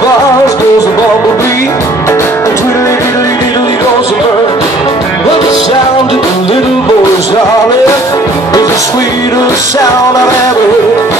Bells goes a bumblebee. And twiddly diddly diddly goes a bird But the sound of the little boy's darling Is the sweetest sound I've ever heard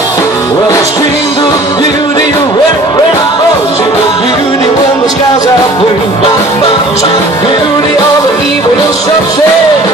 Well, the stream of beauty of red, red rose In the beauty when the skies are blue Beauty of the evening sunset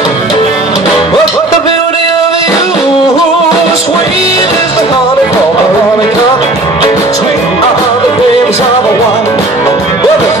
But the beauty of you, sweet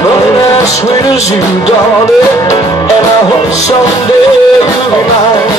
Nothing as sweet as you, darling, and I hope someday you'll be mine.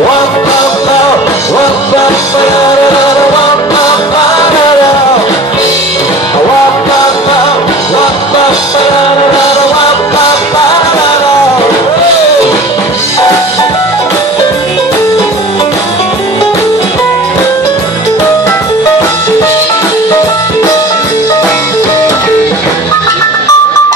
Wah, wah, wah, wah, wah, wah,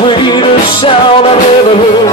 sweetest sound I've ever heard.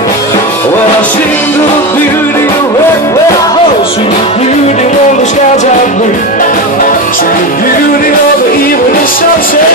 Well, I sing the beauty of red, red rose, to the beauty of the skies are blue, to the beauty of the evening sunset.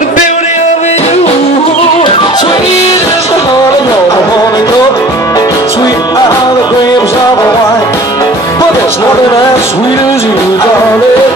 The beauty of you, sweet as the honey on oh, the honeycomb, sweet are the grapes of the wine. But there's nothing as sweet as you, darling.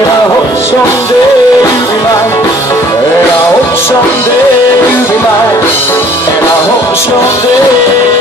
And I hope someday you'll be mine. Someday you'll be mine. And I hope someday